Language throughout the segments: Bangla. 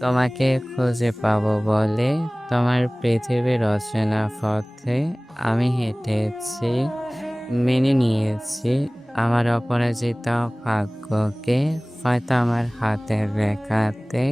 তোমাকে খুঁজে পাব বলে তোমার পৃথিবীর রচনা পথে আমি হেঁটেছি, মেনে নিয়েছি। আমার অপরাজিত ভাগ্যকে হয়তো আমার হাতের রেখাতে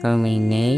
তুমি নেই।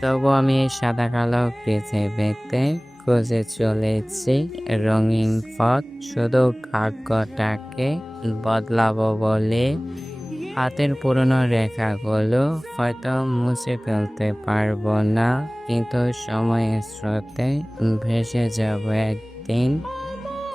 তবু আমি এই সাদা কালো পৃথিবীতে খুঁজে চলেছি। রঙিন পথ শুধু ভাগ্যটাকে বদলাবো বলে হাতের পুরনো রেখাগুলো হয়তো মুছে ফেলতে পারব না, কিন্তু সময়ের স্রোতে ভেসে যাব একদিন।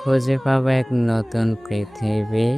খুঁজে পাবো এক নতুন পৃথিবী,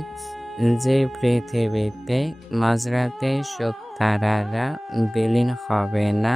যে পৃথিবীতে মাঝরাতে সব তারারা বিলীন হবে না,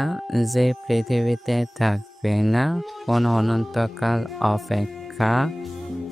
যে পৃথিবীতে থাকবে না, কোনো অনন্তকাল অপেক্ষা।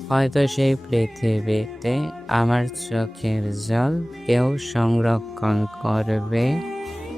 হয়তো সেই পৃথিবীতে আমার চোখের জল কেউ সংরক্ষণ করবে।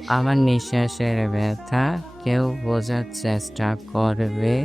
আমার নিঃশ্বাসের ব্যথা কেউ বোঝার চেষ্টা করবে।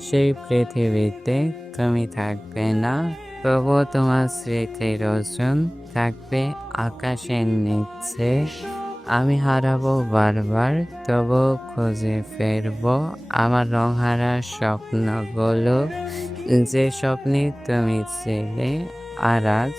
সেই পৃথিবীতে তুমি থাকবে না, তবুও তোমার স্মৃতির ওজন থাকবে আকাশের নিচে। আমি হারাবো বারবার তবু খুঁজে ফেরবো আমার রংহারা স্বপ্নগুলো। যে স্বপ্নে তুমি ছিলে আর আজ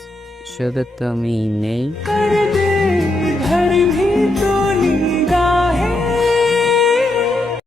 শুধু তুমি নেই।